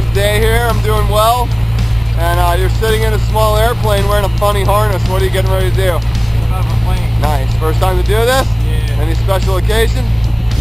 nice day here. I'm doing well. And uh, you're sitting in a small airplane wearing a funny harness. What are you getting ready to do? Out of a plane. Nice. First time to do this? Yeah. Any special occasion?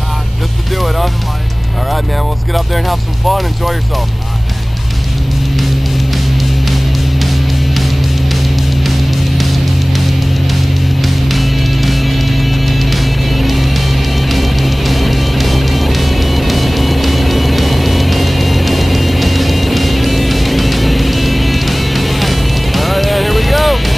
Nah, Just to do it, huh? All right, man. Well, let's get up there and have some fun. Enjoy yourself.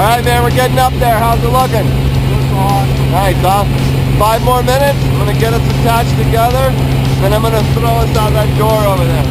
All right, man. We're getting up there. How's it looking? Looks awesome. Nice, huh? Five more minutes. I'm gonna get us attached together, then I'm gonna throw us out that door over there.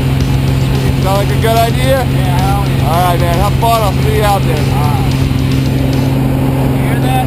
Sound like a good idea? Yeah. All right, man. Have fun. I'll see you out there. You hear that?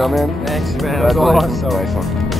You go, man. Thanks, man. That was awesome. Nice one.